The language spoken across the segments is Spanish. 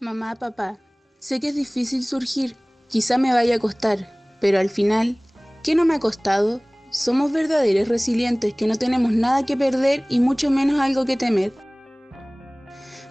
Mamá, papá, sé que es difícil surgir, quizá me vaya a costar, pero al final, ¿qué no me ha costado? Somos verdaderos resilientes que no tenemos nada que perder y mucho menos algo que temer.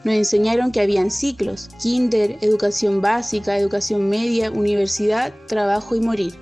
Nos enseñaron que habían ciclos, kinder, educación básica, educación media, universidad, trabajo y morir.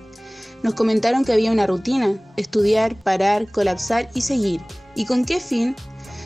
Nos comentaron que había una rutina, estudiar, parar, colapsar y seguir. ¿Y con qué fin?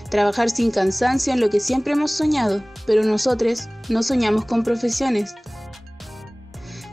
Trabajar sin cansancio en lo que siempre hemos soñado, pero nosotros no soñamos con profesiones.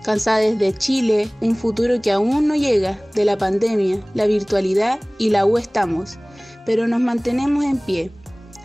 Cansada desde Chile, un futuro que aún no llega, de la pandemia, la virtualidad y la U estamos, pero nos mantenemos en pie.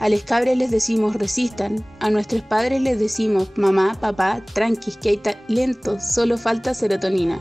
A los cabres les decimos resistan, a nuestros padres les decimos mamá, papá, tranquis, que hay talento, solo falta serotonina.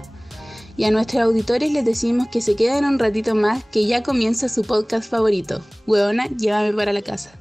Y a nuestros auditores les decimos que se queden un ratito más, que ya comienza su podcast favorito. Hueona, llévame para la casa.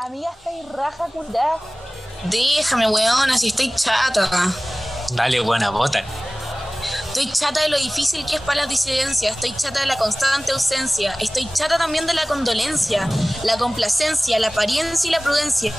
Amiga, estoy raja curada. Déjame, weona, si estoy chata. Dale, buena bota. Estoy chata de lo difícil que es para las disidencias, estoy chata de la constante ausencia, estoy chata también de la condolencia, la complacencia, la apariencia y la prudencia.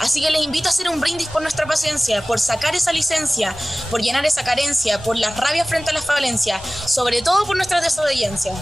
Así que les invito a hacer un brindis por nuestra paciencia, por sacar esa licencia, por llenar esa carencia, por las rabias frente a las falencias, sobre todo por nuestra desobediencia.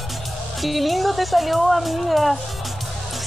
Qué lindo te salió, amiga.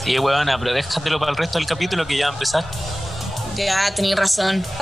Sí, weona, pero déjatelo para el resto del capítulo que ya va a empezar. Ya, tenéis razón.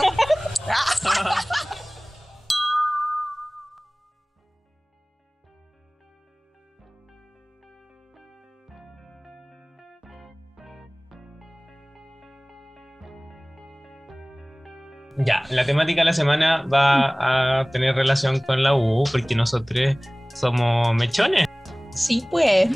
Ya, la temática de la semana va a tener relación con la U, porque nosotros somos mechones. Sí, pues.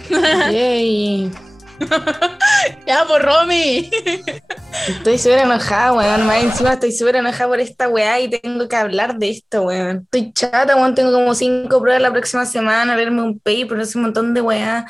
Yay. ya, por Romy. Estoy súper enojada, weón. Más encima estoy súper enojada por esta weá y tengo que hablar de esto, weón. Estoy chata, weón. Tengo como cinco pruebas la próxima semana, leerme un paper, hacer un montón de weá.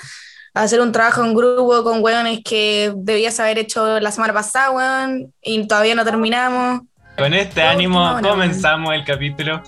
Hacer un trabajo en grupo con weones que debías haber hecho la semana pasada, weón. Y todavía no terminamos. Con este Oh, ánimo comenzamos el capítulo.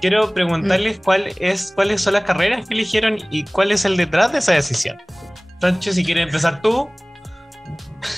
Quiero preguntarles cuál es, cuáles son las carreras que eligieron y cuál es el detrás de esa decisión. Toncho, si quieres empezar tú.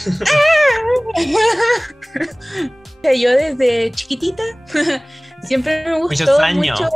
Yo desde chiquitita siempre me gustó mucho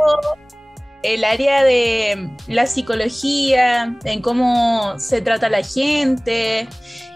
el área de la psicología, en cómo se trata la gente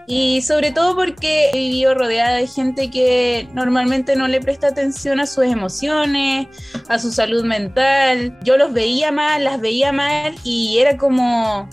y sobre todo porque he vivido rodeada de gente que normalmente no le presta atención a sus emociones, a su salud mental. Yo los veía mal, las veía mal y era como,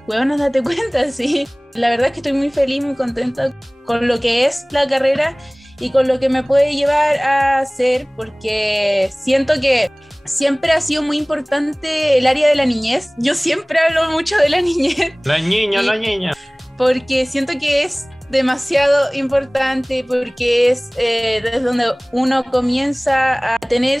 huevonas, date cuenta, sí. La verdad es que estoy muy feliz, muy contenta con lo que es la carrera y con lo que me puede llevar a hacer, porque siento que siempre ha sido muy importante el área de la niñez. Yo siempre hablo mucho de la niñez La niña, la niña. porque siento que es demasiado importante, porque es eh, desde donde uno comienza a tener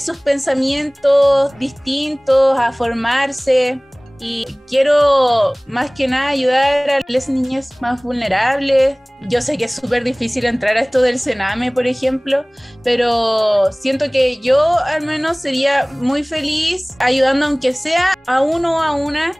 sus pensamientos distintos, a formarse. Y quiero más que nada ayudar a las niñas más vulnerables. Yo sé que es súper difícil entrar a esto del Sename, por ejemplo, pero siento que yo al menos sería muy feliz ayudando aunque sea a uno o a una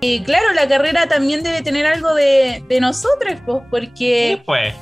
y claro, la carrera también debe tener algo de, de nosotros, pues, Sí, porque pues.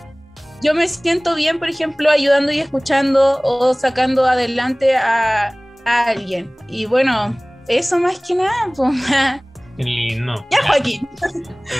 yo me siento bien, por ejemplo, ayudando y escuchando o sacando adelante a, a alguien. Y bueno, eso más que nada, pues. Lindo. Ya, Joaquín.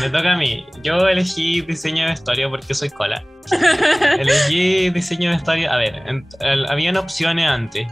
Me toca a mí. Yo elegí diseño de vestuario porque soy cola. elegí diseño de vestuario. A ver, en- habían opciones antes.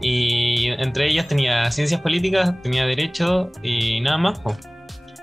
Y entre ellas tenía ciencias políticas, tenía derecho y nada más. po.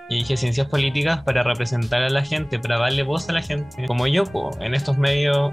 Y dije ciencias políticas para representar a la gente, para darle voz a la gente. Como yo, po, en estos medios,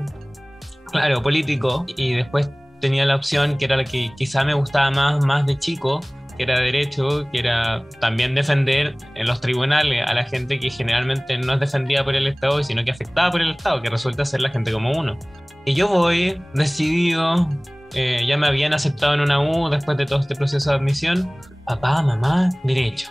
claro, políticos. Y después tenía la opción que era la que quizá me gustaba más, más de chico, que era derecho, que era también defender en los tribunales a la gente que generalmente no es defendida por el Estado, sino que afectada por el Estado, que resulta ser la gente como uno. Y yo voy decidido, eh, ya me habían aceptado en una U después de todo este proceso de admisión, papá, mamá, derecho.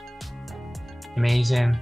Y me dicen,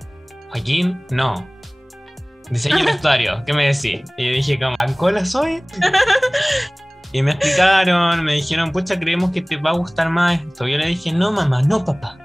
Joaquín, no. Diseño de vestuario, ¿qué me decís? Y yo dije, ¿Ancola soy? Y me explicaron, me dijeron, pucha, creemos que te va a gustar más esto. Yo le dije, no, mamá, no, papá.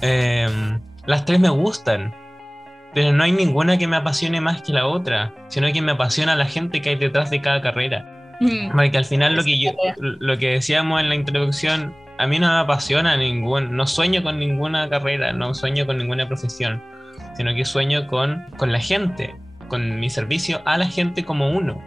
Em, las tres me gustan. pero no hay ninguna que me apasione más que la otra, sino que me apasiona la gente que hay detrás de cada carrera. Mm. Porque al final lo que, yo, lo que decíamos en la introducción, a mí no me apasiona ningún, no sueño con ninguna carrera, no sueño con ninguna profesión, sino que sueño con, con la gente, con mi servicio a la gente como uno,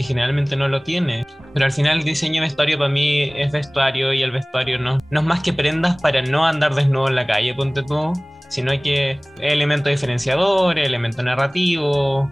que generalmente no lo tiene. Pero al final el diseño de vestuario para mí es vestuario y el vestuario no, no es más que prendas para no andar desnudo en la calle, ponte tú, sino que elemento diferenciador, elemento narrativo,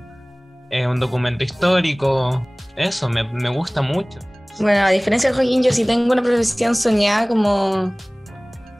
es un documento histórico, eso me, me gusta mucho. Bueno, a diferencia de Joaquín, yo sí tengo una profesión soñada como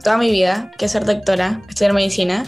toda mi vida, que ser doctora, estudiar medicina,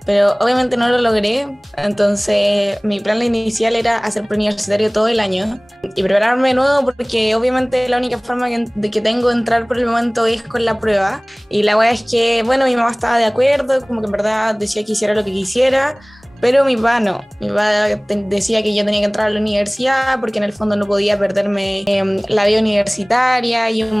pero obviamente no lo logré, entonces mi plan inicial era hacer preuniversitario todo el año y prepararme de nuevo porque obviamente la única forma que, de que tengo de entrar por el momento es con la prueba. Y la verdad es que, bueno, mi mamá estaba de acuerdo, como que en verdad decía que hiciera lo que quisiera, pero mi papá no. Mi papá decía que yo tenía que entrar a la universidad porque en el fondo no podía perderme em, la vida universitaria y un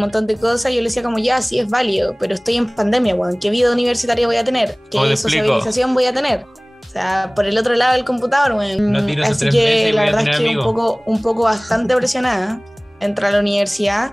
montón de cosas. Y yo le decía como, ya, sí es válido, pero estoy en pandemia, weón. ¿Qué vida universitaria voy a tener? ¿Qué ¿Cómo te explico? socialización voy a tener? O sea, por el otro lado del computador, weón. No Así tres meses que la a verdad es que un poco, un poco bastante presionada entrar a la universidad.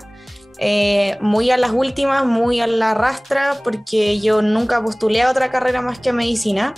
Eh, muy a las últimas, muy a la rastra, porque yo nunca postulé a otra carrera más que medicina.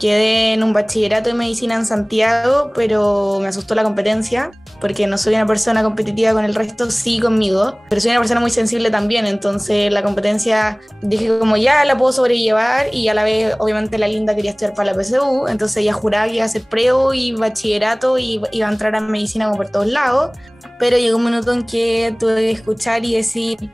Quedé en un bachillerato de medicina en Santiago, pero me asustó la competencia, porque no soy una persona competitiva con el resto, sí conmigo, pero soy una persona muy sensible también, entonces la competencia dije como ya la puedo sobrellevar y a la vez obviamente la linda quería estudiar para la PSU, entonces ella juraba que iba a hacer preo y bachillerato y iba a entrar a medicina como por todos lados, pero llegó un minuto en que tuve que escuchar y decir,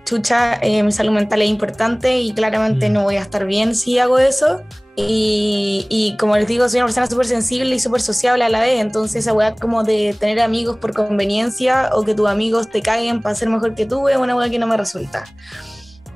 chucha, eh, mi salud mental es importante y claramente Mm. no voy a estar bien si hago eso. Y, y como les digo, soy una persona súper sensible y súper sociable a la vez, entonces esa weá como de tener amigos por conveniencia o que tus amigos te caguen para ser mejor que tú es una weá que no me resulta.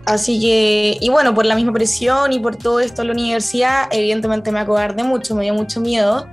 Así que, y bueno, por la misma presión y por todo esto en la universidad, evidentemente me acobardé mucho, me dio mucho miedo.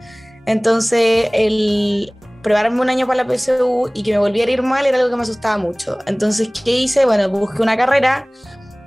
Entonces, el prepararme un año para la PSU y que me volviera a ir mal era algo que me asustaba mucho. Entonces, ¿qué hice? Bueno, busqué una carrera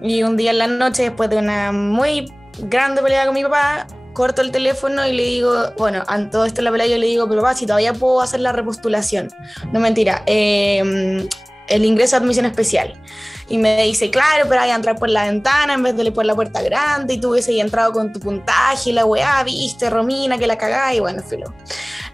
y un día en la noche, después de una muy grande pelea con mi papá, corto el teléfono y le digo, bueno, a todo esto la pelea yo le digo, pero papá, si todavía puedo hacer la repostulación. No mentira, eh, el ingreso a admisión especial. Y me dice, claro, pero hay que entrar por la ventana en vez de por la puerta grande y tú hubiese entrado con tu puntaje y la weá, viste, Romina, que la cagá y bueno, filo.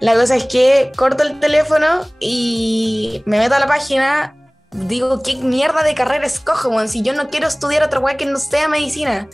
La cosa es que corto el teléfono y me meto a la página, digo, ¿qué mierda de carrera escojo, weón? Si yo no quiero estudiar otra weá que no sea medicina.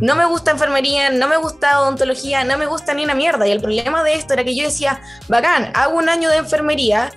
No me gusta enfermería, no me gusta odontología, no me gusta ni una mierda. Y el problema de esto era que yo decía, bacán, hago un año de enfermería,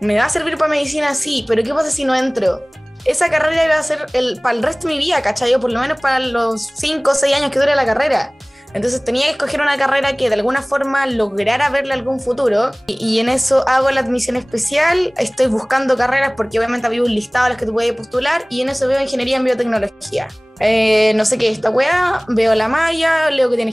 me va a servir para medicina, sí, pero ¿qué pasa si no entro? Esa carrera iba a ser el, para el resto de mi vida, ¿cachai? Por lo menos para los 5 o 6 años que dure la carrera. Entonces tenía que escoger una carrera que de alguna forma lograra verle algún futuro. Y, en eso hago la admisión especial. Estoy buscando carreras porque obviamente había un listado a las que tú puedes postular. Y en eso veo ingeniería en biotecnología. Eh, no sé qué es esta weá. Veo la malla, leo que tiene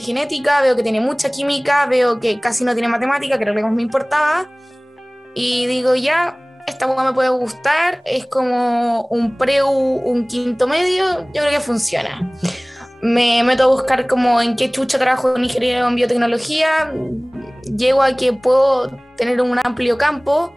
genética, veo que tiene mucha química, veo que casi no tiene matemática, que era lo que más me importaba. Y digo, ya, esta weá me puede gustar. Es como un preu, un quinto medio. Yo creo que funciona me meto a buscar como en qué chucha trabajo en ingeniería en biotecnología, llego a que puedo tener un amplio campo,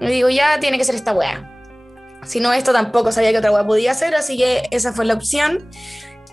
y digo, ya tiene que ser esta weá. Si no, esto tampoco sabía que otra weá podía hacer, así que esa fue la opción.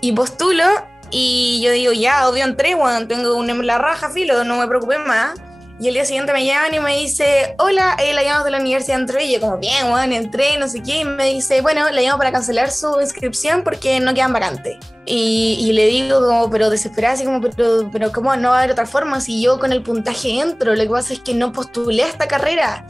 Y postulo, y yo digo, ya, obvio entré, bueno, tengo un en la raja, filo, no me preocupé más. Y el día siguiente me llaman y me dice, hola, eh, la llamamos de la universidad, entré. Y yo como, bien, bueno, entré, no sé qué. Y me dice, bueno, la llamo para cancelar su inscripción porque no quedan vacantes. Y, y, le digo como, pero desesperada, así como, pero, pero ¿cómo no va a haber otra forma si yo con el puntaje entro? Lo que pasa es que no postulé a esta carrera.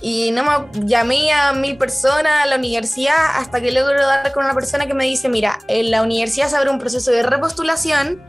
Y no me llamé a mil personas a la universidad hasta que logro dar con una persona que me dice, mira, en la universidad se abre un proceso de repostulación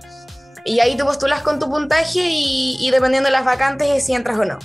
y ahí tú postulas con tu puntaje y, y dependiendo de las vacantes es si entras o no.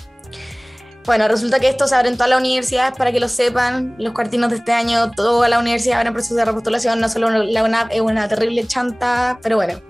Bueno, resulta que esto se abre en todas las universidades para que lo sepan. Los cuartinos de este año, toda la universidad abre proceso de repostulación, no solo la UNAP es una terrible chanta, pero bueno.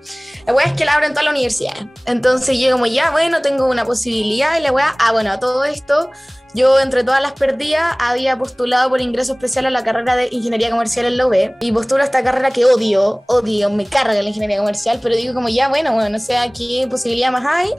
La weá es que la abren toda la universidad. Entonces yo como ya, bueno, tengo una posibilidad y la weá, ah, bueno, a todo esto, yo entre todas las perdidas había postulado por ingreso especial a la carrera de ingeniería comercial en la UB y postulo esta carrera que odio, odio, me carga la ingeniería comercial, pero digo como ya, bueno, bueno, no sé qué posibilidad más hay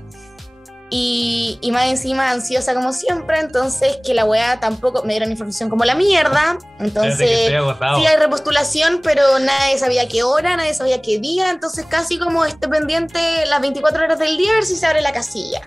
Y, y más encima ansiosa como siempre, entonces que la weá tampoco me dieron información como la mierda. Entonces, sí hay repostulación, pero nadie sabía qué hora, nadie sabía qué día, entonces casi como esté pendiente las 24 horas del día a ver si se abre la casilla.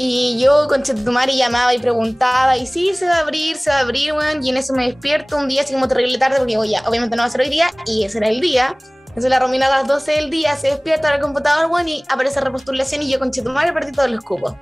Y yo con Chetumari llamaba y preguntaba, y sí, se va a abrir, se va a abrir, weón. Y en eso me despierto un día así como terrible tarde, porque digo, ya, obviamente no va a ser hoy día, y ese era el día. Entonces la Romina a las 12 del día se despierta al computador, weón, y aparece repostulación, y yo con Chetumari perdí todos los cupos.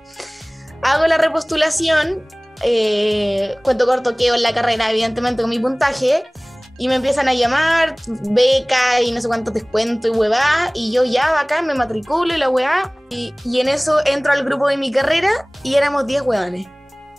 Hago la repostulación, eh, cuento corto, quedo en la carrera, evidentemente, con mi puntaje, y me empiezan a llamar, beca y no sé cuánto descuento y huevá, y yo ya acá me matriculo y la huevá, y, y en eso entro al grupo de mi carrera y éramos 10 huevones.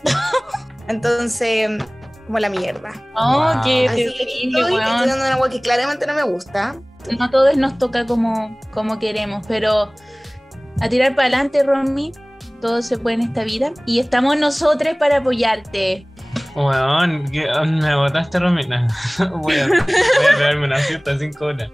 Entonces, como la mierda. Oh, Wow. qué Así que terrible, estoy weón. estudiando una hueá que claramente no me gusta. No a todos nos toca como, como queremos, pero a tirar para adelante, Romy. Todo se puede en esta vida. Y estamos nosotros para apoyarte. Weón, me botaste Romina. voy, a, voy a pegarme una siesta cinco horas.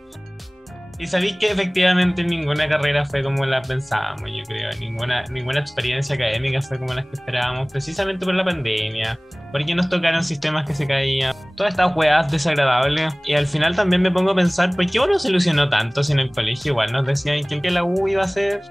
Y sabéis que efectivamente ninguna carrera fue como la pensábamos, yo creo. Ninguna, ninguna experiencia académica fue como las que esperábamos, precisamente por la pandemia, porque nos tocaron sistemas que se caían, todas estas weas desagradables. Y al final también me pongo a pensar, ¿por qué uno se ilusionó tanto si en el colegio igual nos decían que la U iba a ser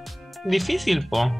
difícil, po?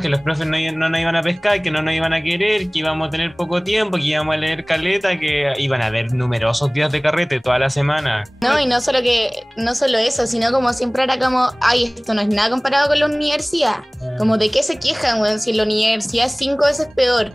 Que los profes no, no nos iban a pescar, que no nos iban a querer, que íbamos a tener poco tiempo, que íbamos a leer caleta, que iban a haber numerosos días de carrete toda la semana. No, y no solo que, no solo eso, sino como siempre era como, ay, esto no es nada comparado con la universidad. Como de qué se quejan, weón, si en la universidad es cinco veces peor.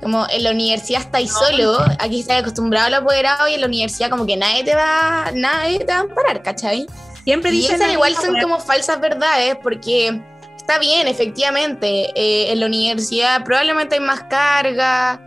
Como en la universidad estáis solo, aquí estás acostumbrado al apoderado y en la universidad como que nadie te va, nadie te va a amparar, ¿cachai? Siempre Y dicen esas la igual son como falsas verdades, porque está bien, efectivamente, eh, en la universidad probablemente hay más carga,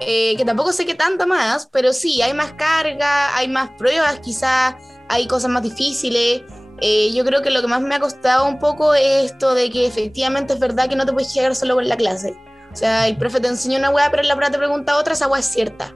eh, que tampoco sé qué tanta más, pero sí, hay más carga, hay más pruebas, quizás hay cosas más difíciles. Eh, yo creo que lo que más me ha costado un poco es esto de que efectivamente es verdad que no te puedes quedar solo con la clase. O sea, el profe te enseña una weá, pero en la prueba te pregunta otra, esa weá es cierta.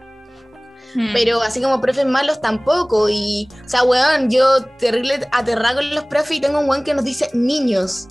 Mm. Pero así como profes malos tampoco. Y, o sea, weón, yo terrible aterrada con los profes y tengo un weón que nos dice niños.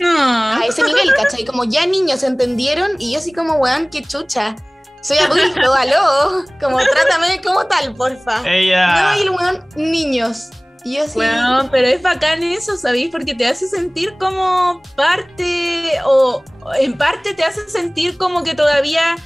No. A ese nivel, ¿cachai? Como ya niños entendieron y yo así como, weón, qué chucha. Soy adulto, aló. Como trátame como tal, porfa. Ella. No, y el weón, niños. Y yo así. Bueno, pero es bacán eso, ¿sabéis? Porque te hace sentir como parte, o o en parte te hace sentir como que todavía,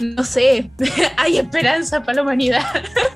no sé, hay esperanza para la humanidad.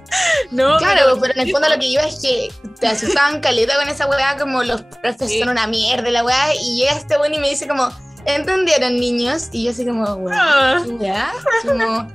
no, Claro, pero en el fondo lo que iba es que te asustaban caleta con esa weá, como los profes Sí. son una mierda, la weá, y llega este weón y me dice como, ¿entendieron niños? Y yo así como, weón, Ah. ¿qué weá? Como,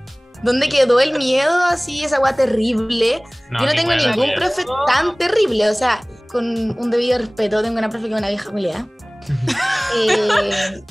¿dónde quedó el miedo así, esa weá terrible? yo no tengo ningún profe tan terrible, o sea, con un debido respeto, tengo una profe que es una vieja culiada. Eh,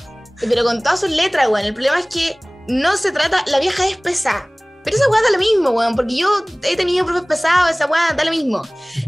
pero con todas sus letras, weón. El problema es que no se trata, la vieja es pesada. Pero esa weá da lo mismo, weón, porque yo he tenido profes pesados, esa weá da lo mismo.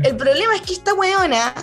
El problema es que esta weona,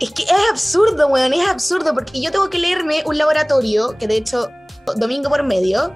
es que es absurdo, weón, es absurdo, porque yo tengo que leerme un laboratorio, que de hecho, domingo por medio,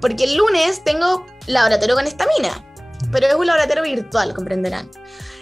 porque el lunes tengo laboratorio con esta mina, pero es un laboratorio virtual, comprenderán.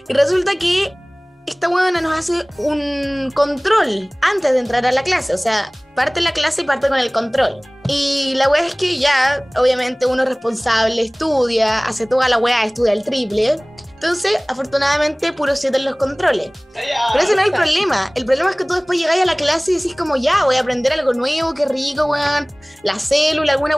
Y resulta que esta huevona nos hace un control antes de entrar a la clase. O sea, parte la clase y parte con el control. Y la wea es que ya, obviamente, uno es responsable, estudia, hace toda la wea, estudia el triple. Entonces, afortunadamente, puro 7 en los controles. Pero ese no es el problema. El problema es que tú después llegáis a la clase y decís como, ya, voy a aprender algo nuevo, qué rico, weón. La célula, alguna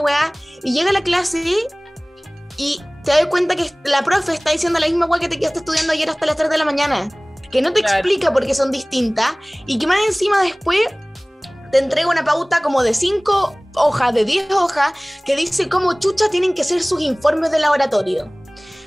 weá. Y llega a la clase y te das cuenta que la profe está diciendo la misma weá que te quedaste estudiando ayer hasta las 3 de la mañana. Que no te Claro. explica por qué son distintas. Y que más encima después te entrega una pauta como de 5 hojas, de 10 hojas, que dice cómo chucha tienen que ser sus informes de laboratorio.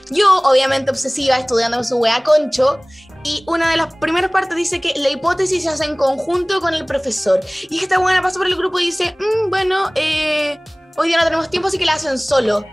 Yo, obviamente obsesiva, estudiando su weá concho, y una de las primeras partes dice que la hipótesis se hace en conjunto con el profesor. Y esta buena pasa por el grupo y dice, "Mm, bueno, eh, hoy día no tenemos tiempo, así que la hacen solo.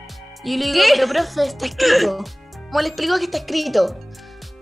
Y yo le digo, ¿Qué? pero profe, está escrito. ¿Cómo le explico que está escrito?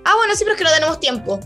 Ah, bueno, sí, pero es que no tenemos tiempo.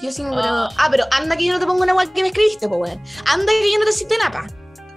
Y yo así, como, pero, Ah. ah, pero anda que yo no te pongo una weá que me escribiste, pues weón. Anda que yo no te cité nada.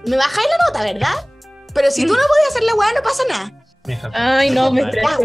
Me bajáis la nota, ¿verdad? Pero si tú no podías hacer la weá, no pasa nada. Ay, no, me chucha.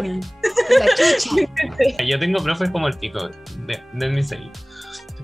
Yo tengo profes como el pico de, de mi serie.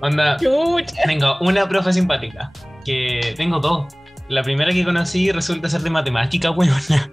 Onda, Chucha. tengo una profe simpática, que tengo dos. la primera que conocí resulta ser de matemática, weona.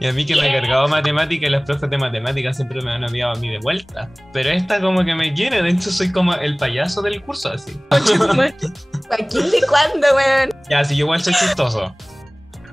Y a mí que me he cargado matemática y las profes de matemáticas siempre me han enviado a mí de vuelta. Pero esta como que me quiere, de hecho soy como el payaso del curso así. ¿Joaquín de cuándo, weón? Ya, sí, yo igual soy chistoso.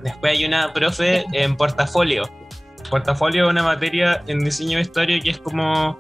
Después hay una profe en portafolio. Portafolio es una materia en diseño de historia que es como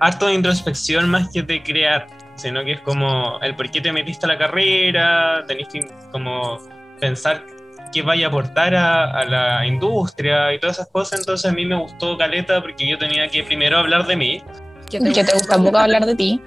harto de introspección más que de crear, sino que es como el por qué te metiste a la carrera, tenés que como pensar qué vaya a aportar a, a la industria y todas esas cosas. Entonces a mí me gustó Caleta porque yo tenía que primero hablar de mí Que te gusta poco hablar de ti.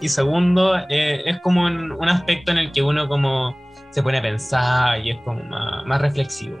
y segundo eh, es como un aspecto en el que uno como se pone a pensar y es como más, más reflexivo.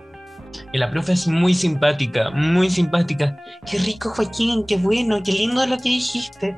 Y la profe es muy simpática, muy simpática. Qué rico Joaquín, qué bueno, qué lindo lo que dijiste.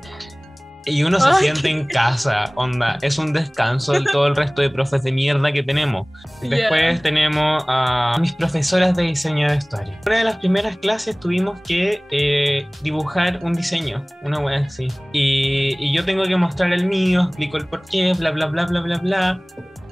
Y uno se Ay, siente en casa, onda, es un descanso de todo el resto de profes de mierda que tenemos. Después tenemos a mis profesoras de diseño de historia. Una de las primeras clases tuvimos que eh, dibujar un diseño, una wea así. Y, y yo tengo que mostrar el mío, explico el porqué, bla, bla, bla, bla, bla, bla.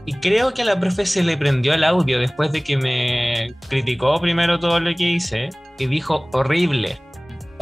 Y creo que a la profe se le prendió el audio después de que me criticó primero todo lo que hice y dijo horrible.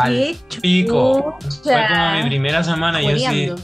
Pal pico. Fue como mi primera semana y yo sí. Jodeando.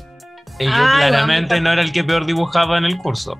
Y yo Ay, claramente no era el que peor dibujaba en el curso.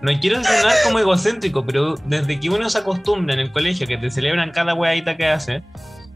No quiero sonar como egocéntrico, pero desde que uno se acostumbra en el colegio que te celebran cada weadita que hace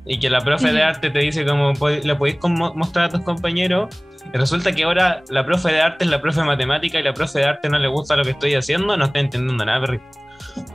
y que la profe de arte te dice como "Pod- le podéis mostrar a tus compañeros, resulta que ahora la profe de arte es la profe de matemática y la profe de arte no le gusta lo que estoy haciendo, no está entendiendo nada, perrito.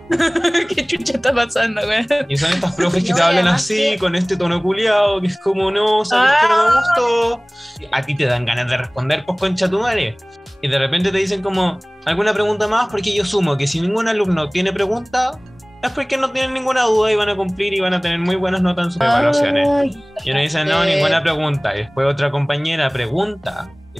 ¿Qué chucha está pasando, güey? Y son estas profes que No, te hablan así, que- con este tono culiado, que es como, no, sabes que no me gustó. A ti te dan ganas de responder, pues concha tu madre. Y de repente te dicen como, ¿alguna pregunta más? Porque yo sumo que si ningún alumno tiene pregunta, es porque no tienen ninguna duda y van a cumplir y van a tener muy buenas notas en sus evaluaciones. Ay, Y uno dice, no, ninguna pregunta. Y después otra compañera pregunta y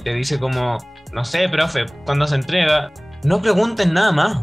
te dice como, no sé, profe, cuando se entrega, no pregunten nada más.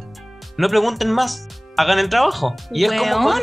No pregunten más. Hagan el trabajo. Y es como, Weón.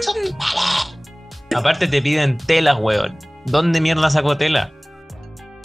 Aparte te piden telas, weón. ¿Dónde mierda saco tela?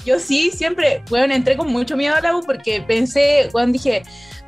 Yo sí, siempre, bueno, entré con mucho miedo a la U porque pensé, cuando dije,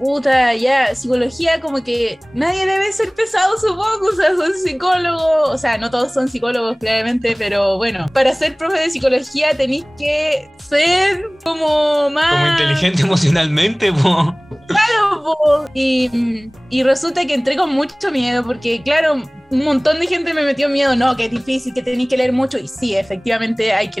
puta, ya, psicología, como que nadie debe ser pesado, supongo, o sea, soy psicólogo, o sea, no todos son psicólogos, claramente, pero bueno, para ser profe de psicología tenéis que ser como más... Como inteligente emocionalmente, po. Claro, po. Y, y resulta que entré con mucho miedo porque, claro, un montón de gente me metió miedo, no, que es difícil, que tenéis que leer mucho, y sí, efectivamente hay que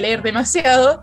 leer demasiado,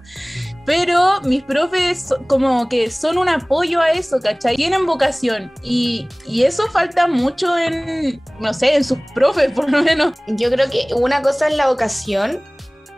pero mis profes como que son un apoyo a eso, ¿cachai? Tienen vocación y, y eso falta mucho en, no sé, en sus profes por lo menos. Yo creo que una cosa es la vocación,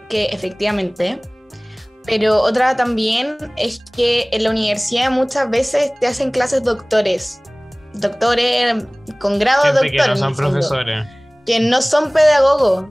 que efectivamente, pero otra también es que en la universidad muchas veces te hacen clases doctores, doctores con grado de Gente que doctor, no son profesores. que no son pedagogos.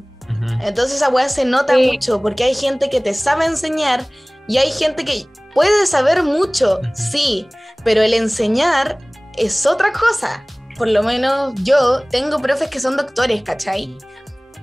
Entonces esa weá se nota Sí. mucho porque hay gente que te sabe enseñar y hay gente que puede saber mucho, sí, pero el enseñar es otra cosa. Por lo menos yo tengo profes que son doctores, ¿cachai?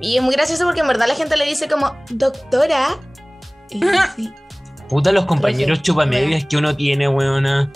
Y es muy gracioso porque en verdad la gente le dice como, doctora. Y Puta los compañeros chupamedias que uno tiene, weona.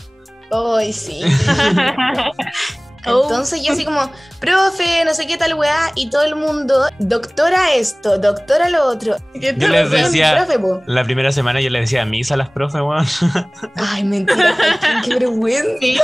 Ay, sí. Entonces yo así como, profe, no sé qué tal weá, y todo el mundo, doctora esto, doctora lo otro. ¿Qué Yo les decía- profe. La primera semana yo le decía misa a las profes, weón. Ay, mentira, Joaquín, qué vergüenza.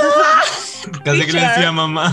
Casi que le decía mamá.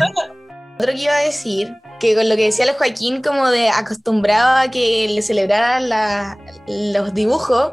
Otro que iba a decir, que con lo que decía el Joaquín, como de acostumbrado a que le celebraran la- los dibujos,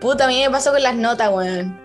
puta, a mí me pasó con las notas, weón.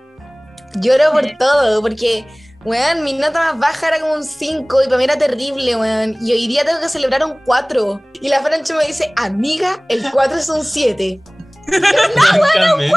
Lloro por todo, porque, weón, mi nota más baja era como un 5 y para mí era terrible, weón. Y hoy día tengo que celebrar un 4. Y la Francha me dice, amiga, el 4 es un 7. Francamente.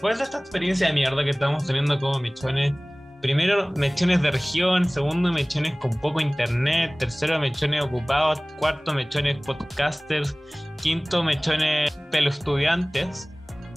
¿Cuál es esta experiencia de mierda que estamos teniendo como mechones? Primero, mechones de región. Segundo, mechones con poco internet. Tercero, mechones ocupados. Cuarto, mechones podcasters. Quinto, mechones teleestudiantes.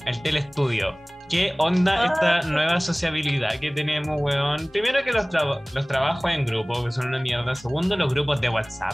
El telestudio. ¿Qué onda esta nueva sociabilidad que tenemos, weón? Primero que los, los trabajos en grupo, que son una mierda. Segundo, los grupos de WhatsApp.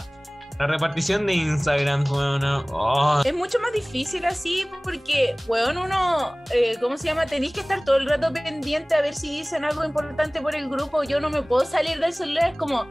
La repartición de Instagram, weón. Oh, Es mucho más difícil así porque, weón, uno, eh, ¿cómo se llama? Tenéis que estar todo el rato pendiente a ver si dicen algo importante por el grupo. Yo no me puedo salir del celular, es como,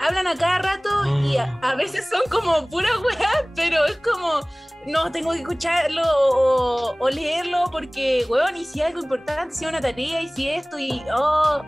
hablan a cada rato y a, a veces son como puras weas, pero es como, no, tengo que escucharlo o, o leerlo porque, weón, y si algo importante, si una tarea y si esto y, oh...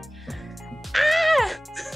¡Ah!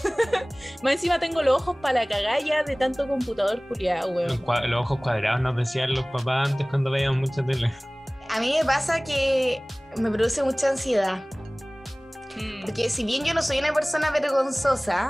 Más encima tengo los ojos para la cagalla de tanto computador culiado, los, weón. los ojos cuadrados nos decían los papás antes cuando veían mucha tele. A mí me pasa que me produce mucha ansiedad. Mm. Porque si bien yo no soy una persona vergonzosa,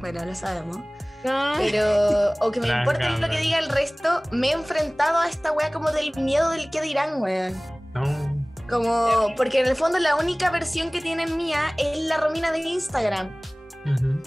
bueno, lo sabemos, No. pero o que me Tranca, importe lo que diga el resto, me he enfrentado a esta wea como del miedo del que dirán, weón. No. Como, porque en el fondo la única versión que tienen mía es la Romina de Instagram.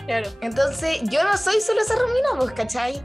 Claro. Entonces, yo no soy solo esa Romina, pues, ¿cachai?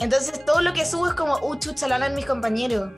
Entonces, todo lo que subo es como, uh, chucha, lo hablan mis compañeros.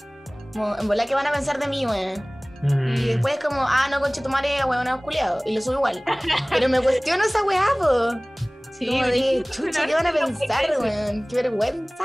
Como, en bola, ¿qué van a pensar de mí, weón? Mm. Y después es como, ah, no, conche tu madre, weón, culiado. Y lo subo igual. Pero me cuestiono esa weá, po. Sí, Como de, chucha, ¿qué van a pensar, weón? ¡Qué vergüenza!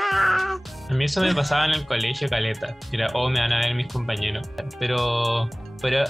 A mí eso me pasaba en el colegio, caleta. que Era, oh, me van a ver mis compañeros. Pero, pero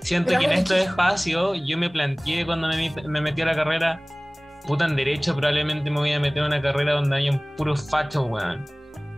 siento Pero que en estos chico. espacios yo me planteé cuando me, met- me metí a la carrera, puta en derecho, probablemente me voy a meter a una carrera donde hayan puros fachos, weón.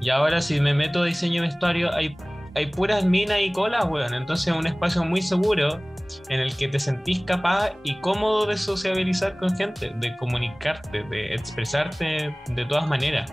Y ahora si me meto a diseño de vestuario, hay, hay puras minas y colas, weón. Entonces es un espacio muy seguro en el que te sentís capaz y cómodo de sociabilizar con gente, de comunicarte, de expresarte de todas maneras.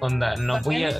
Onda, no voy a,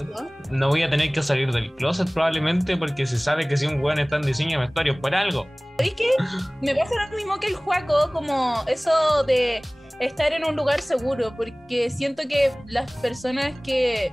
no voy a tener que salir del closet probablemente porque se sabe que si un weón está en diseño de vestuario es por algo. ¿Sabéis qué? Me pasa lo mismo que el Juaco, como eso de estar en un lugar seguro, porque siento que las personas que,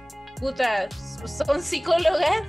son psicólogas,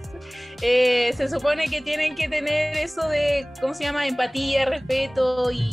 eh, se supone que tienen que tener eso de, ¿cómo se llama? Empatía, respeto y-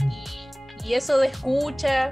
y eso de escucha.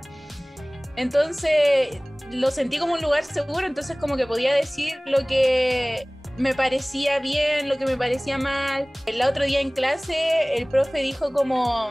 Entonces, lo sentí como un lugar seguro, entonces como que podía decir lo que me parecía bien, lo que me parecía mal. El otro día en clase el profe dijo como,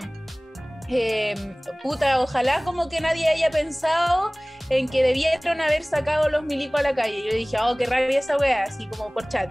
eh, puta, ojalá como que nadie haya pensado en que debieron haber sacado los milicos a la calle. Yo dije, oh, qué rabia esa wea, así como por chat.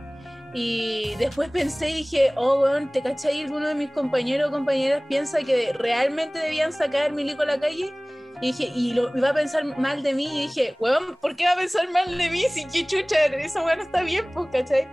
Y después pensé y dije, oh, weón, ¿te cachai? Alguno de mis compañeros o compañeras piensa que realmente debían sacar milico a la calle. Y dije, y lo iba a pensar mal de mí. Y dije, weón, ¿por qué va a pensar mal de mí? Si chucha, esa weón está bien, pues, ¿cachai?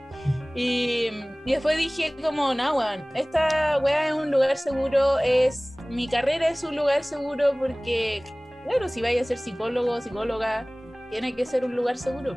Y, y después dije como, no, weón, esta weá es un lugar seguro, es mi carrera es un lugar seguro porque, claro, si vaya a ser psicólogo o psicóloga, tiene que ser un lugar seguro.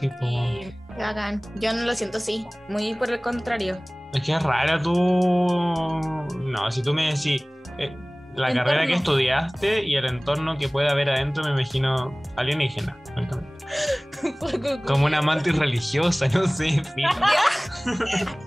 Tipo, Y bacán. Yo no lo siento así, muy por el contrario. es que es rara tú. No, si tú me decís eh, la Entorno. carrera que estudiaste y el entorno que puede haber adentro, me imagino alienígena. Como una mantis religiosa, no sé.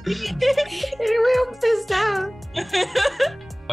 El weón pesado.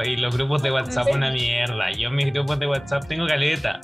Y los grupos de WhatsApp, una mierda. Yo en mis grupos de WhatsApp tengo caleta.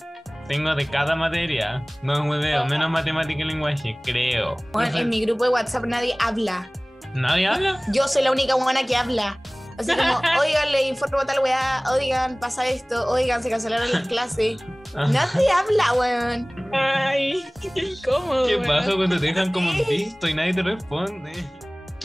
Tengo de cada materia. No es muy veo, menos matemática y lenguaje, creo. Bueno, en mi grupo de WhatsApp nadie habla. ¿Nadie habla? Yo soy la única buena que habla. Así como, oigan, le informo tal weá, oigan, pasa esto, oigan, se cancelaron las clases. Nadie habla, weón. Ay, qué incómodo. ¿Qué weón. pasa cuando te dejan como en visto y nadie te responde?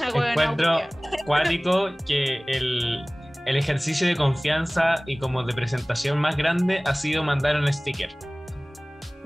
Ah, weón, Encuentro no, cuático que el, el ejercicio de confianza y como de presentación más grande ha sido mandar un sticker.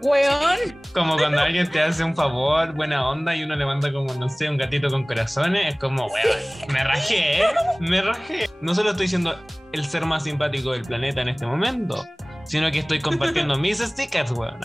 Weón, Como cuando alguien te hace un favor, buena onda, y uno le manda como, no sé, un gatito con corazones, es como, weón, me rajé, ¿eh? me rajé. No solo estoy siendo el ser más simpático del planeta en este momento, sino que estoy compartiendo mis stickers, weón.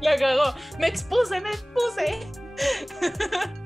la cagó. Me expuse, me expuse.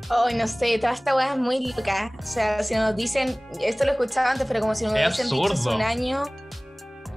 Ay, no sé, toda esta weá es muy loca. O sea, si nos dicen, esto lo escuchaba antes, pero como si nos Es hubiesen dicho hace un año,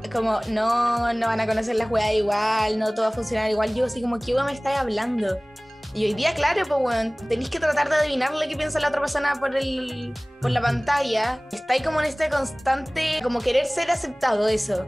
como, no, no van a conocer las weas igual, no todo va a funcionar igual. Yo así como, ¿qué weá me estáis hablando? Y hoy día, claro, pues weón, tenéis que tratar de adivinar lo que piensa la otra persona por el por la pantalla. Estáis como en este constante, como querer ser aceptado, eso.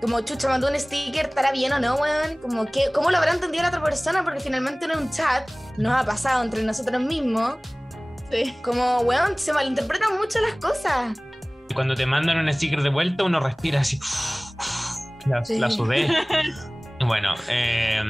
Como chucha, mandó un sticker, ¿estará bien o no, weón? Como que, ¿cómo lo habrá entendido la otra persona? Porque finalmente en un chat nos ha pasado entre nosotros mismos. Sí. Como, weón, se malinterpretan mucho las cosas. Y cuando te mandan un sticker de vuelta, uno respira así. La, Sí. la sudé. bueno, eh,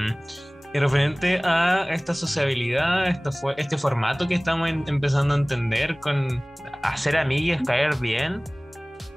Y referente a esta sociabilidad, esto fue, este formato que estamos en- empezando a entender con hacer amigues, caer bien,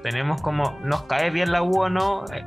tenemos como, ¿nos cae bien la U o no? Eh,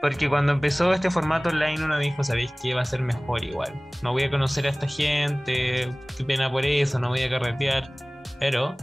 Porque cuando empezó este formato online uno dijo, ¿sabéis qué? Va a ser mejor igual. No voy a conocer a esta gente, qué pena por eso, no voy a carretear. Pero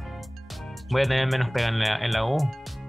voy a tener menos pega en la, en la U.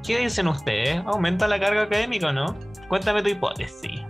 ¿Qué dicen ustedes? ¿Aumenta la carga académica o no? Cuéntame tu hipótesis.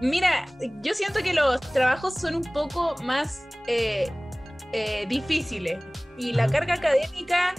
Mira, yo siento que los trabajos son un poco más eh, eh, difíciles y la carga académica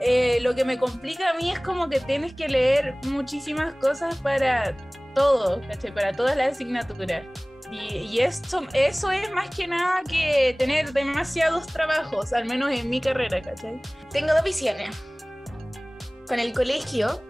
eh, lo que me complica a mí es como que tienes que leer muchísimas cosas para todo, ¿cachai? Para todas las asignaturas. Y, y esto, eso es más que nada que tener demasiados trabajos, al menos en mi carrera, ¿cachai? Tengo dos visiones. Con el colegio,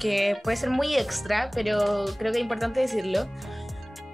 que puede ser muy extra, pero creo que es importante decirlo.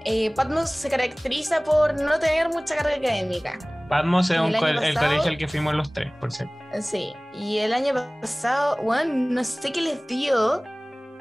Eh, Patmos se caracteriza por no tener mucha carga académica. Patmos es ¿Y el un co- el pasado? colegio al que fuimos los tres, por cierto. Sí, y el año pasado, bueno, no sé qué les dio,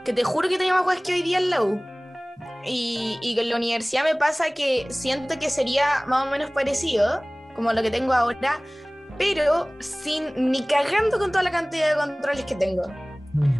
que te juro que tenía más cosas que hoy día en la U. Y, y con la universidad me pasa que siento que sería más o menos parecido, como lo que tengo ahora, pero sin ni cagando con toda la cantidad de controles que tengo.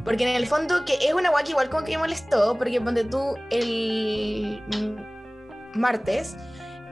Porque en el fondo, que es una que igual como que me molestó, porque ponte tú el mm, martes,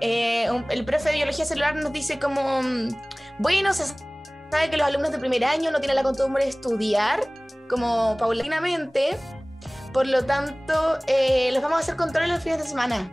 eh, un- el profe de biología celular nos dice como, mm, bueno, se sabe que los alumnos de primer año no tienen la costumbre de estudiar como paulatinamente, por lo tanto, eh, los vamos a hacer controles los fines de semana.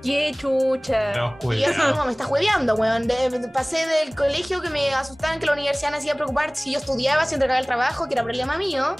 ¡Qué chucha! Y yo como, me está jueveando, weón. De- de- pasé del colegio que me asustaban que la universidad me hacía preocupar si yo estudiaba, si entregaba el trabajo, que era problema mío.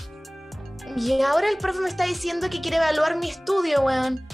Y ahora el profe me está diciendo que quiere evaluar mi estudio, weón.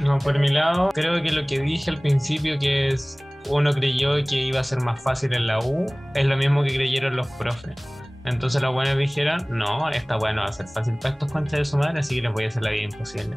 No, por mi lado, creo que lo que dije al principio, que es uno creyó que iba a ser más fácil en la U, es lo mismo que creyeron los profes. Entonces los buenos dijeron, no, esta weá no va a ser fácil para estos conchas de su madre, así que les voy a hacer la vida imposible.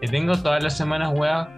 Y tengo todas las semanas weas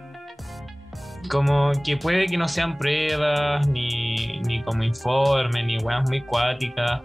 como que puede que no sean pruebas, ni, ni como informe, ni weas muy cuáticas.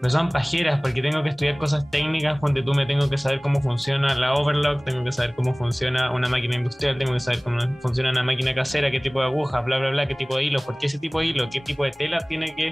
No son pajeras porque tengo que estudiar cosas técnicas donde tú me tengo que saber cómo funciona la overlock, tengo que saber cómo funciona una máquina industrial, tengo que saber cómo funciona una máquina casera, qué tipo de agujas, bla, bla, bla, qué tipo de hilos, por qué ese tipo de hilo, qué tipo de tela tiene que...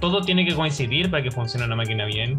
Todo tiene que coincidir para que funcione una máquina bien.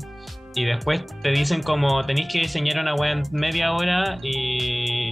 Y después te dicen como tenéis que diseñar una web en media hora y,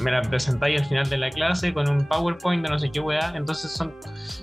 me la presentáis al final de la clase con un PowerPoint de no sé qué weá. Entonces son,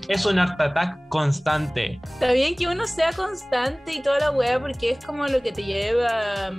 es un art attack constante. Está bien que uno sea constante y toda la weá, porque es como lo que te lleva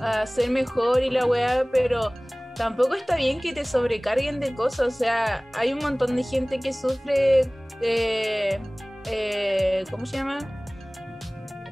a ser mejor y la weá, pero tampoco está bien que te sobrecarguen de cosas. O sea, hay un montón de gente que sufre, eh, eh, ¿cómo se llama?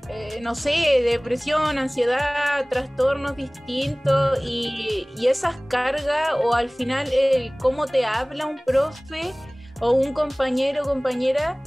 Eh, no sé, depresión, ansiedad, trastornos distintos y, y esas cargas o al final el cómo te habla un profe o un compañero o compañera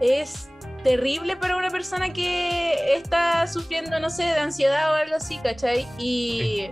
es terrible para una persona que está sufriendo, no sé, de ansiedad o algo así, ¿cachai? Y,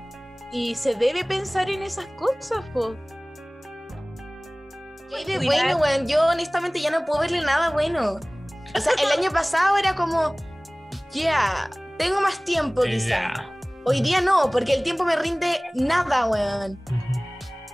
y se debe pensar en esas cosas, po. Bueno, weón. Yo honestamente ya no puedo verle nada bueno. O sea, el año pasado era como, ya, tengo más tiempo quizá. Hoy día no, porque el tiempo me rinde nada, weón.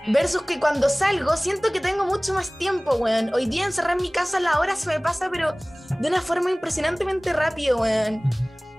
Versus que cuando salgo siento que tengo mucho más tiempo, weón. Hoy día encerrar en mi casa la hora se me pasa, pero de una forma impresionantemente rápido, weón.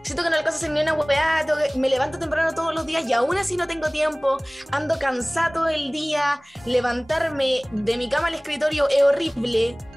Siento que no alcanzo a hacer ni una weá, me levanto temprano todos los días y aún así no tengo tiempo. Ando cansada todo el día. Levantarme de mi cama al escritorio es horrible.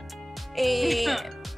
Eh,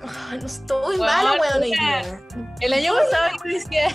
no estoy Weón, mala, weón. El año pasado yo decía,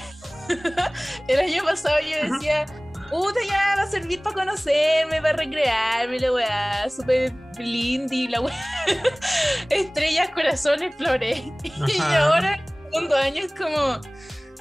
el año pasado yo decía, puta, ya va a servir para conocerme, para recrearme, la weá, súper lindy, la weá, estrellas, corazones, flores. Y ahora, en el segundo año, es como,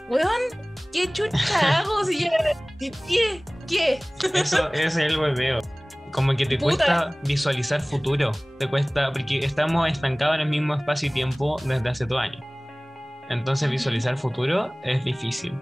weón, ¿qué chucha hago? Si ya, ¿qué? ¿Qué? Eso es el hueveo. Como que te Puta. cuesta visualizar futuro. Te cuesta, porque estamos estancados en el mismo espacio y tiempo desde hace dos años. Entonces visualizar futuro es difícil.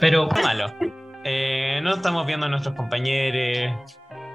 Pero malo. Eh, no estamos viendo a nuestros compañeros.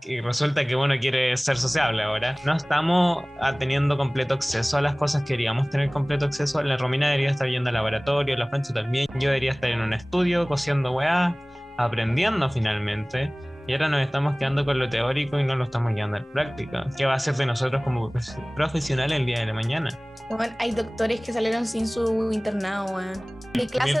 Y resulta que uno quiere ser sociable ahora. No estamos teniendo completo acceso a las cosas que queríamos tener completo acceso. La Romina debería estar yendo al laboratorio, la Francho también. Yo debería estar en un estudio, cosiendo weá, aprendiendo finalmente. Y ahora nos estamos quedando con lo teórico y no lo estamos llevando en práctica. ¿Qué va a ser de nosotros como profesionales el día de la mañana? Bueno, hay doctores que salieron sin su internado, weón. ¿Qué clase de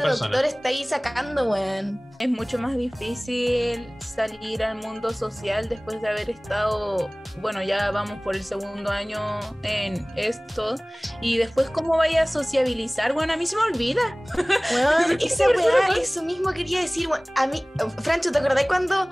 doctor está ahí sacando, weón? Es mucho más difícil salir al mundo social después de haber estado, bueno, ya vamos por el segundo año en esto. Y después, ¿cómo vaya a sociabilizar? Bueno, a mí se me olvida. Weón, esa weá, eso mismo quería decir. weón. A mí, Francho, ¿te acordás cuando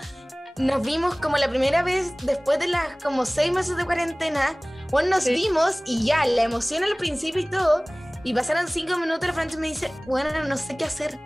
nos vimos como la primera vez después de las como seis meses de cuarentena? Bueno, nos Sí. vimos y ya, la emoción al principio y todo. Y pasaron cinco minutos y Francho me dice, bueno, no sé qué hacer.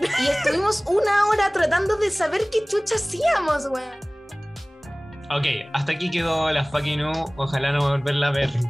Y estuvimos una hora tratando de saber qué chucha hacíamos, weón. Ok, hasta aquí quedó la fucking U. Ojalá no volverla a ver.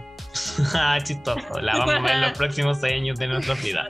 Ah, Chistoso. La vamos a ver en los próximos seis años de nuestra vida.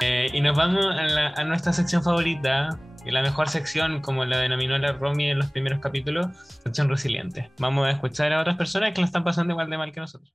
Eh, y nos vamos a, la- a nuestra sección favorita. La mejor sección, como la denominó la Romy en los primeros capítulos, sección resiliente. Vamos a escuchar a otras personas que lo están pasando igual de mal que nosotros.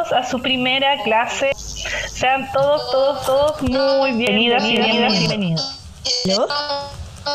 A su primera clase. Sean todos, todos, todos muy bienvenidas y bienvenidos. bienvenidos. ¿Aló?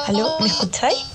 ¿Aló? ¿Me escucháis?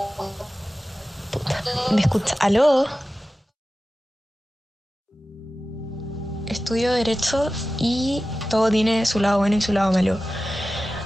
Puta, ¿me escucha? ¿Aló? Estudio Derecho y todo tiene su lado bueno y su lado malo.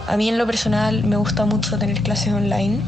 A mí en lo personal me gusta mucho tener clases online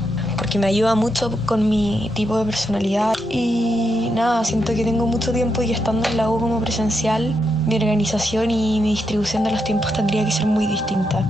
porque me ayuda mucho con mi tipo de personalidad y nada, siento que tengo mucho tiempo y estando en la U como presencial, mi organización y mi distribución de los tiempos tendría que ser muy distinta.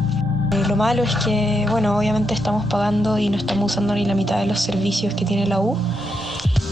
Eh, Lo malo es que, bueno, obviamente estamos pagando y no estamos usando ni la mitad de los servicios que tiene la U.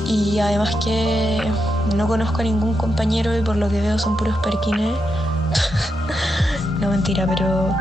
Y además que no conozco a ningún compañero y por lo que veo son puros perquines. no mentira, pero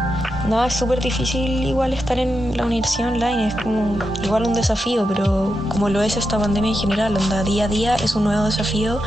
nada, es súper difícil igual estar en la universidad online. Es como igual un desafío, pero como lo es esta pandemia en general, onda, día a día es un nuevo desafío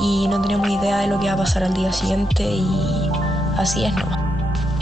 y no tenemos idea de lo que va a pasar al día siguiente y así es nomás.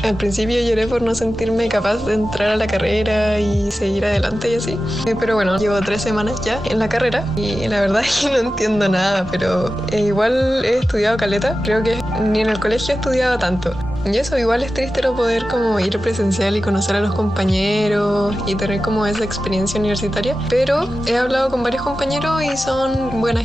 Al principio lloré por no sentirme capaz de entrar a la carrera y seguir adelante y así. Eh, Pero bueno, llevo tres semanas ya en la carrera y la verdad es que no entiendo nada, pero eh, igual he estudiado caleta. Creo que ni en el colegio he estudiado tanto. Y eso, igual es triste no poder como ir presencial y conocer a los compañeros y tener como esa experiencia universitaria. Pero he hablado con varios compañeros y son buena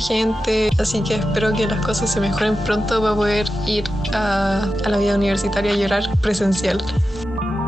gente, así que espero que las cosas se mejoren pronto para poder ir a, a la vida universitaria y llorar presencial.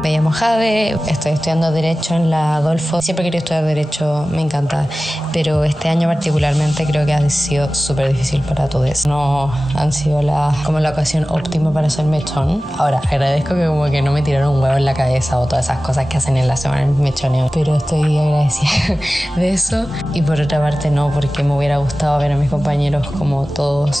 Me llamo Jade, estoy estudiando Derecho en la Adolfo. Siempre quería estudiar Derecho, me encanta, pero este año particularmente creo que ha sido súper difícil para todos. No han sido la, como la ocasión óptima para hacer mechón. Ahora, agradezco que como que no me tiraron un huevo en la cabeza o todas esas cosas que hacen en la semana del mechoneo, pero estoy agradecida de eso. Y por otra parte no, porque me hubiera gustado ver a mis compañeros como todos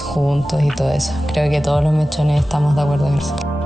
juntos y todo eso. Creo que todos los mechones estamos de acuerdo en eso.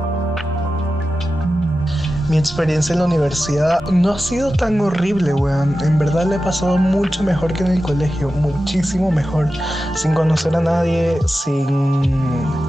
Mi experiencia en la universidad no ha sido tan horrible, weón. En verdad le he pasado mucho mejor que en el colegio, muchísimo mejor. Sin conocer a nadie, sin,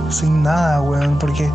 sin nada, weón. Porque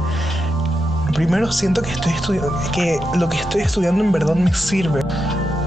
primero siento que, estoy que lo que estoy estudiando en verdad me sirve.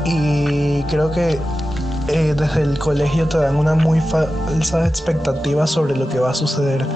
Y creo que eh, desde el colegio te dan una muy falsa expectativa sobre lo que va a suceder.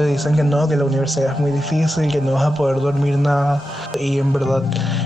Te dicen que no, que la universidad es muy difícil, que no vas a poder dormir nada. Y en verdad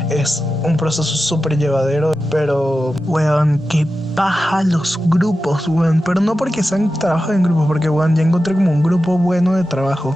es un proceso súper llevadero. Pero, weón, que paja los grupos, weón. Pero no porque sean trabajo en grupos, porque, weón, ya encontré como un grupo bueno de trabajo.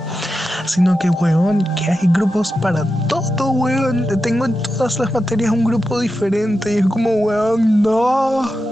Sino que, weón, que hay grupos para todo, weón. Tengo en todas las materias un grupo diferente. Y es como, weón, no.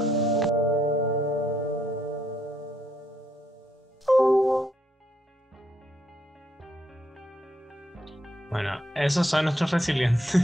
Esos son nuestros resilientes.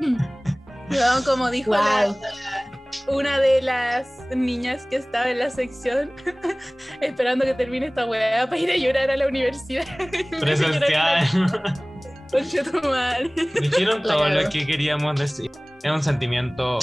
Como dijo Wow. la- una de las niñas que estaba en la sección, esperando que termine esta weá para ir a llorar a la universidad. Presencial. Concha tu madre. Dijeron todo Claro. lo que queríamos decir. Es un sentimiento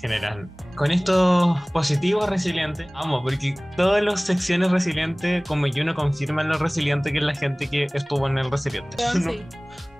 general. con estos positivos resilientes, vamos, porque todas las secciones resilientes, como yo no confirman lo resiliente que es la gente que estuvo en el resiliente. Sí.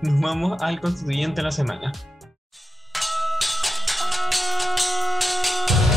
Nos vamos al constituyente de la semana.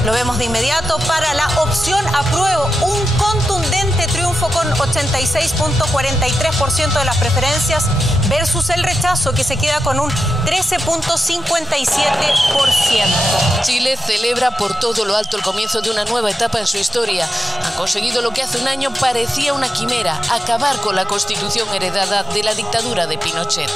Lo vemos de inmediato para la opción apruebo. Un contundente triunfo con 86.43% de las preferencias versus el rechazo que se queda con un 13.57%. Chile celebra por todo lo alto el comienzo de una nueva etapa en su historia. Han conseguido lo que hace un año parecía una quimera, acabar con la constitución heredada de la dictadura de Pinochet.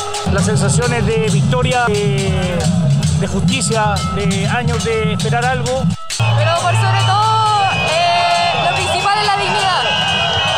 Las sensaciones de victoria, de, de justicia, de años de esperar algo. Pero por sobre todo, eh, lo principal es la dignidad.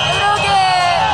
Yo creo que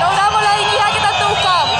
logramos la dignidad que tanto buscábamos.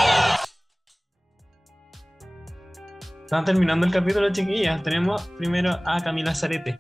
Están terminando el capítulo, chiquillas. Tenemos primero a Camila Zarete.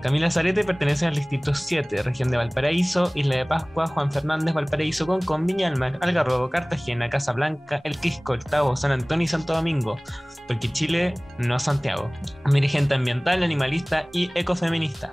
Camila Zarete pertenece al Distrito 7, región de Valparaíso, Isla de Pascua, Juan Fernández, Valparaíso, Concón, Viña Algarrobo, Cartagena, Casablanca, El Quisco, El San Antonio y Santo Domingo, porque Chile no es Santiago. Dirigente ambiental, animalista y ecofeminista.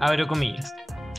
Abro comillas.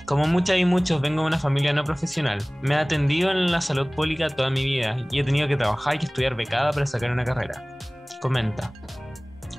Como muchas y muchos, vengo de una familia no profesional. Me he atendido en la salud pública toda mi vida y he tenido que trabajar y estudiar becada para sacar una carrera. Comenta.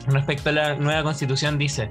Respecto a la nueva constitución dice,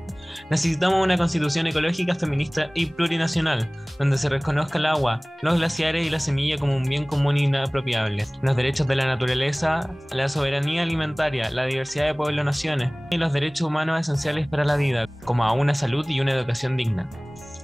necesitamos una constitución ecológica, feminista y plurinacional, donde se reconozca el agua, los glaciares y la semilla como un bien común inapropiable, los derechos de la naturaleza, la soberanía alimentaria, la diversidad de pueblos naciones y los derechos humanos esenciales para la vida, como a una salud y una educación digna.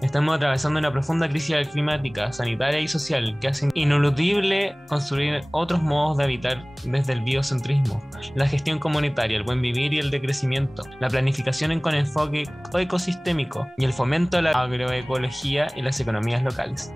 Estamos atravesando una profunda crisis climática, sanitaria y social que hace ineludible construir otros modos de habitar desde el biocentrismo, la gestión comunitaria, el buen vivir y el decrecimiento, la planificación con enfoque ecosistémico y el fomento de la agroecología y las economías locales.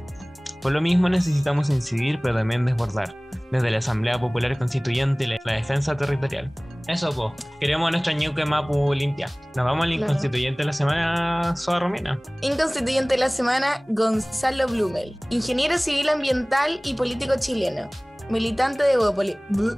Por lo mismo necesitamos incidir pero también desbordar, desde la Asamblea Popular Constituyente y la la defensa territorial. Eso pues, queremos nuestra ñuque mapu limpia. Nos vamos al Claro. inconstituyente de la semana, Soa Romina. Inconstituyente de la semana, Gonzalo Blumel, ingeniero civil ambiental y político chileno, militante de Bópoli. Blu-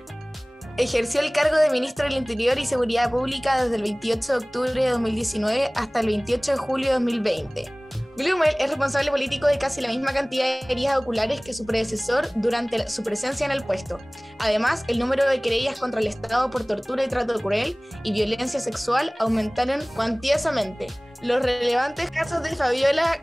Ejerció el cargo de ministro del Interior y Seguridad Pública desde el 28 de octubre de 2019 hasta el 28 de julio de 2020. Blumel es responsable político de casi la misma cantidad de heridas oculares que su predecesor durante su presencia en el puesto. Además, el número de querellas contra el Estado por tortura y trato cruel y violencia sexual aumentaron cuantiosamente. Los relevantes casos de Fabiola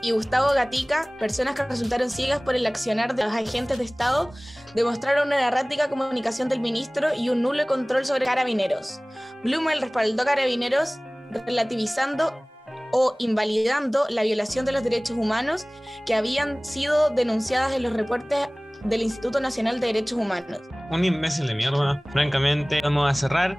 y Gustavo Gatica, personas que resultaron ciegas por el accionar de los agentes de Estado, demostraron una errática comunicación del ministro y un nulo control sobre carabineros. Blumel respaldó carabineros relativizando o invalidando la violación de los derechos humanos que habían sido denunciadas en los reportes del Instituto Nacional de Derechos Humanos. Un imbécil de mierda. Francamente, vamos a cerrar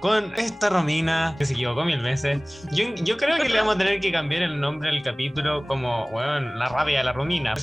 con esta Romina que se equivocó mil veces. Yo, yo creo que le vamos a tener que cambiar el nombre al capítulo como, bueno, la rabia de la Romina.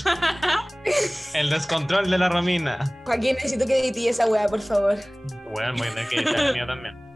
el descontrol de la Romina. Joaquín, necesito que edites esa weá, por favor. Bueno, voy a tener que editar el mío también.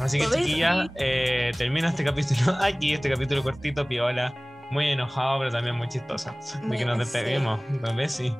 Así que, ¿Podéis? chiquillas, eh, termina este capítulo aquí, este capítulo cortito, piola. Muy enojado, pero también muy chistoso. De que nos Sí. despedimos. Nos sí.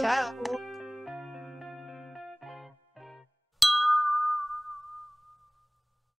Chao.